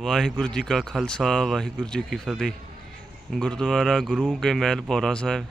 ਵਾਹਿਗੁਰੂ ਜੀ ਕਾ ਖਾਲਸਾ, ਵਾਹਿਗੁਰੂ ਜੀ ਕੀ ਫਤਿਹ। ਗੁਰਦੁਆਰਾ ਗੁਰੂ ਕੇ ਮਹਿਲ ਪੌਰਾ ਸਾਹਿਬ,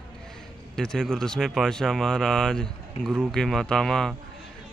ਜਿੱਥੇ ਗੁਰਦਸਵੇਂ ਪਾਤਸ਼ਾਹ ਮਹਾਰਾਜ, ਗੁਰੂ ਕੇ ਮਾਤਾਵਾਂ,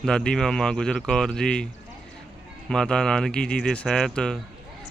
ਦਾਦੀ ਮਾਂ ਮਾਂ ਗੁਜਰ ਕੌਰ ਜੀ, ਮਾਤਾ ਨਾਨਕੀ ਜੀ ਦੇ ਸਹਿਤ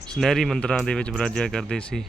ਸੁਨਹਿਰੀ ਮੰਦਰਾਂ ਦੇ ਵਿੱਚ ਵਿਰਾਜਿਆ ਕਰਦੇ ਸੀ।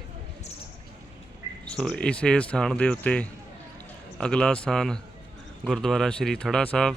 ਸੋ ਇਸੇ ਸਥਾਨ ਦੇ ਉੱਤੇ ਅਗਲਾ ਸਥਾਨ ਗੁਰਦੁਆਰਾ ਸ਼੍ਰੀ ਥੜਾ ਸਾਹਿਬ।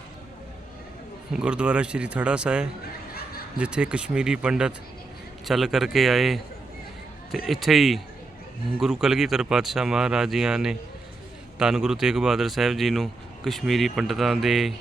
ਗੁਰਦੁਆਰਾ ਸ਼੍ਰੀ ਥੜਾ ਸਾਹਿਬ, ਜਿੱਥੇ ਕਸ਼ਮੀਰੀ ਪੰਡਤ ਚੱਲ ਕਰਕੇ ਆਏ ਤੇ ਇੱਥੇ ਹੀ ਗੁਰੂ ਕਲਗੀਧਰ ਪਾਤਸ਼ਾਹ ਮਹਾਰਾਜ ਜੀਆਂ ਨੇ ਧੰਨ ਗੁਰੂ ਤੇਗ ਬਹਾਦਰ ਸਾਹਿਬ ਜੀ ਨੂੰ ਕਸ਼ਮੀਰੀ ਪੰਡਤਾਂ ਦੇ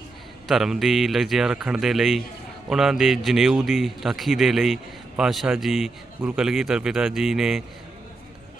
ਧਰਮ ਦੀ ਲਗਜਿਆ ਰੱਖਣ ਦੇ ਲਈ, ਉਹਨਾਂ ਦੇ ਜਨੇਊ ਦੀ ਰਾਖੀ ਦੇ ਲਈ ਪਾਤਸ਼ਾਹ ਜੀ, ਗੁਰੂ ਕਲਗੀਧਰ ਪਿਤਾ ਜੀ ਨੇ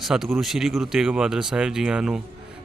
ਸਤਿਗੁਰੂ ਸ੍ਰੀ ਗੁਰੂ ਤੇਗ ਬਹਾਦਰ ਸਾਹਿਬ ਜੀਆਂ ਨੂੰ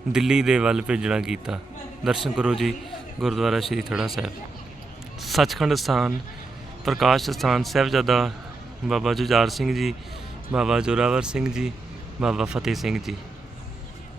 ਦਿੱਲੀ ਦੇ ਵੱਲ ਭੇਜਣਾ ਕੀਤਾ। ਦਰਸ਼ਨ ਕਰੋ ਜੀ, ਗੁਰਦੁਆਰਾ ਸ੍ਰੀ ਥੜਾ ਸਾਹਿਬ। ਸੱਚਖੰਡ ਸਥਾਨ, ਪ੍ਰਕਾਸ਼ ਸਥਾਨ ਸਾਹਿਬਜ਼ਾਦਾ ਬਾਬਾ ਜੁਝਾਰ ਸਿੰਘ ਜੀ, ਬਾਬਾ ਜੋਰਾਵਰ ਸਿੰਘ ਜੀ, ਬਾਬਾ ਫਤਿਹ ਸਿੰਘ ਜੀ।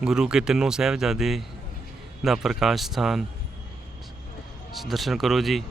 ਗੁਰੂ ਕੇ ਤਿੰਨੋਂ ਸਾਹਿਬਜ਼ਾਦੇ ਦਾ ਪ੍ਰਕਾਸ਼ ਸਥਾਨ ਦਰਸ਼ਨ ਕਰੋ ਜੀ।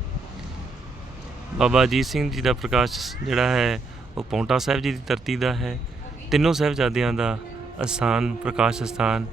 ਬਾਬਾ ਅਜੀਤ ਸਿੰਘ ਜੀ ਦਾ ਪ੍ਰਕਾਸ਼ ਜਿਹੜਾ ਹੈ, ਉਹ ਪੌਂਟਾ ਸਾਹਿਬ ਜੀ ਦੀ ਧਰਤੀ ਦਾ ਹੈ। ਤਿੰਨੋਂ ਸਾਹਿਬਜ਼ਾਦਿਆਂ ਦਾ ਅਸਥਾਨ, ਪ੍ਰਕਾਸ਼ ਸਥਾਨ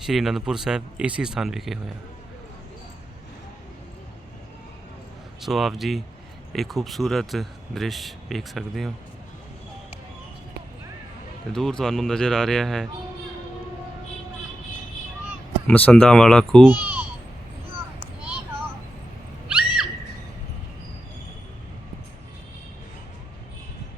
ਸ਼੍ਰੀ ਅਨੰਦਪੁਰ ਸਾਹਿਬ ਇਸੇ ਸਥਾਨ ਵਿਖੇ ਹੋਇਆ। ਸੋ ਆਪ ਜੀ ਇਹ ਖੂਬਸੂਰਤ ਦ੍ਰਿਸ਼ ਵੇਖ ਸਕਦੇ ਹੋ। ਤੇ ਦੂਰ ਤੁਹਾਨੂੰ ਨਜ਼ਰ ਆ ਰਿਹਾ ਹੈ ਮਸੰਦਾਂ ਵਾਲਾ ਖੂਹ।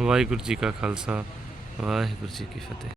ਵਾਹਿਗੁਰੂ ਜੀ ਕਾ ਖਾਲਸਾ, ਵਾਹਿਗੁਰੂ ਜੀ ਕੀ ਫਤਿਹ।